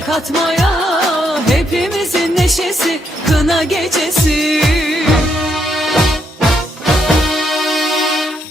kalkın göbek atmaya Hepimizin neşesi kına gecesi.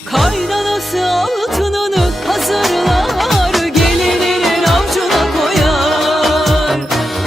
Kaynanası altınını hazırlar Gelininin avcuna koyar.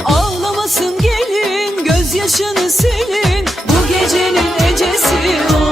Ağlamasın gelin gözyaşını silin Bu gecenin ecesi o.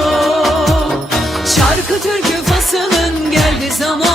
Şarkı türkü fasılın geldi zamanı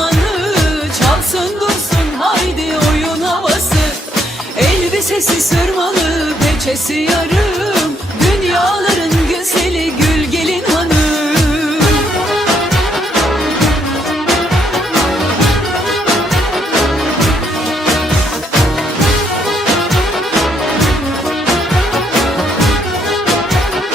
Elbisesi sırmalı peçesi yarım. Dünyaların güzeli gül gelin hanım.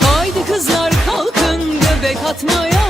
Haydi kızlar kalkın göbek atmaya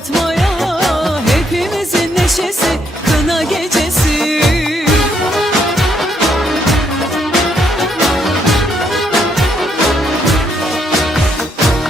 göbek atmaya Hepimizin neşesi kına gecesi.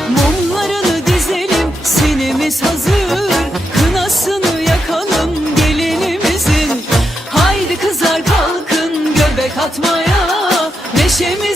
Mumlarını dizelim sinimiz hazır. Kınasını yakalım gelinimizin. Haydi kızlar kalkın göbek atmaya Neşemiz